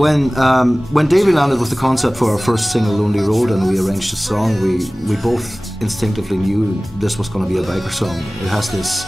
when um, when Davy landed with the concept for our first single, "Lonely Road," and we arranged the song, we we both instinctively knew this was going to be a biker song. It has this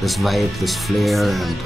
this vibe, this flair, and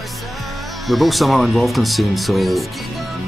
we're both somehow involved in the scene, so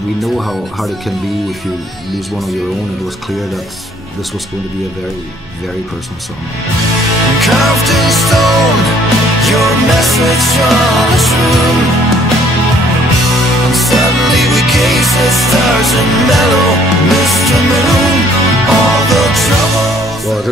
we know how hard it can be if you lose one of your own. It was clear that this was going to be a very very personal song.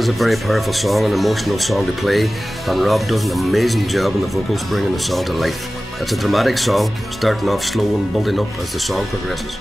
Is a very powerful song, an emotional song to play, and Rob does an amazing job on the vocals bringing the song to life. It's a dramatic song, starting off slow and building up as the song progresses.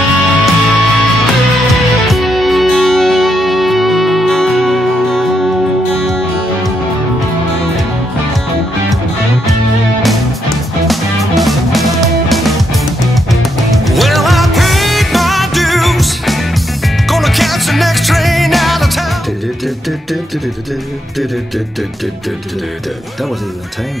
That wasn't even a time.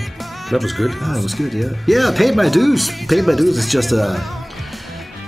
That was good. Ah, it was good, yeah. Yeah, paid my dues. Paid my dues is just a.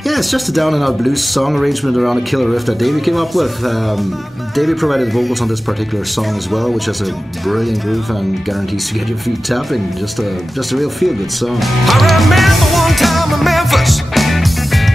Yeah, it's just a down and out blues song arrangement around a killer riff that Davy came up with. Um, Davy provided vocals on this particular song as well, which has a brilliant groove and guarantees to get your feet tapping. Just a just a real feel good song. I remember one time in Memphis,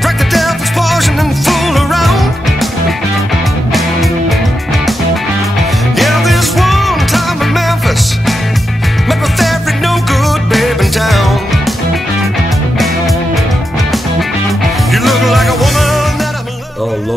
drank the devil's poison and fooled around.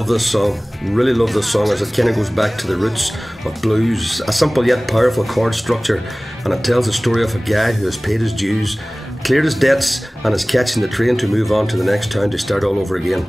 Love. This song. Really love this song as it kind of goes back to the roots of blues. A simple yet powerful chord structure, and it tells the story of a guy who has paid his dues, cleared his debts, and is catching the train to move on to the next town to start all over again,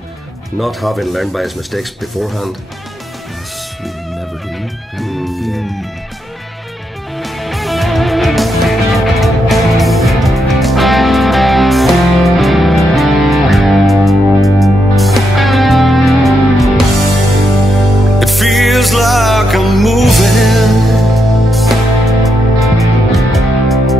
not having learned by his mistakes beforehand.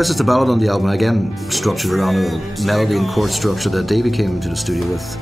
This is the ballad on the album, again structured around a melody and chord structure that Davy came into the studio with.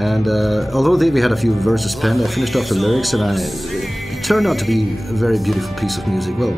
And uh, although Davy had a few verses penned, I finished off the lyrics and I, it turned out to be a very beautiful piece of music. Well,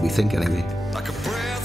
we think anyway.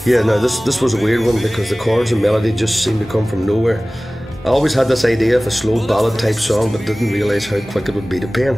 Yeah, no, this this was a weird one because the chords and melody just seemed to come from nowhere. I always had this idea of a slow ballad type song, but didn't realise how quick it would be to pen.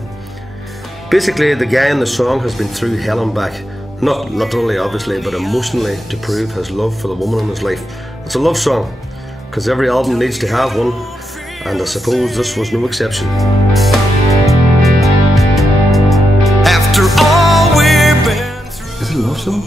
Basically, the guy in the song has been through hell and back. Not literally, obviously, but emotionally to prove his love for the woman in his life. It's a love song, because every album needs to have one, and I suppose this was no exception. After all we've been through. Is it a love song?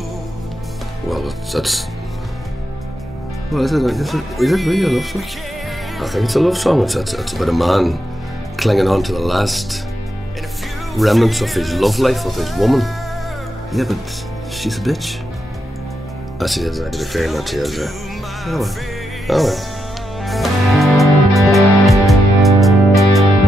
Well, it's, it's Well, is it, is it, is it really a love song? I think it's a love song. It's, it's, it's about a man clinging on to the last remnants of his love life with his woman. Yeah, but she's a bitch. As he is, I to be fair, not she is. Uh, Oh, well. oh well.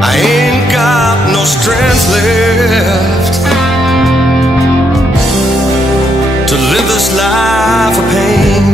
I ain't got no strength left to live this life of pain.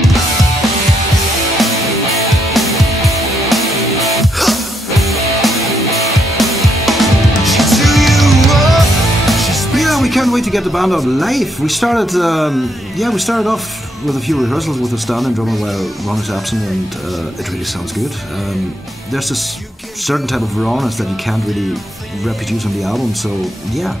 Can't wait to get the band out live. We started, um, yeah, we started off with a few rehearsals with a standing drummer while Ron is absent, and uh, it really sounds good. Um, there's this certain type of rawness that you can't really reproduce on the album, so yeah,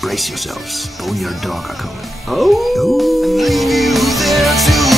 brace yourselves. Boneyard Dog are coming. Oh. Leave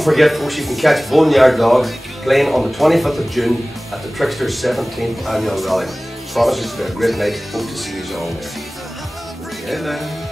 don't forget, folks, you can catch Boneyard Dog playing on the 25th of June at the Trickster's 17th annual rally. Promises to be a great night. Hope to see you all there. Yeah,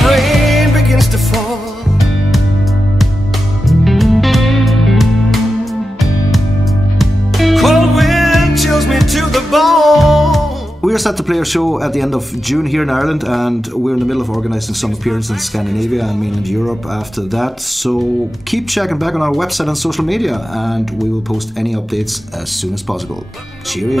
bone. We are set to play show at the end of June here in Ireland, and we're in the middle of organising some appearances in Scandinavia and mainland Europe after that. So keep checking back on our website and social media, and we will post any updates as soon as possible. Cheerio!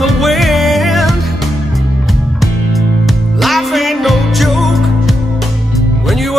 the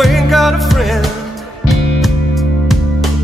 ain't got a friend.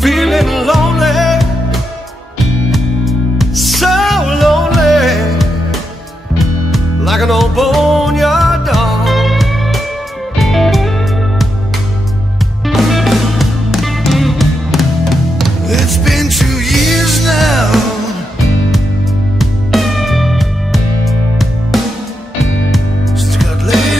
Feeling lonely, an old boneyard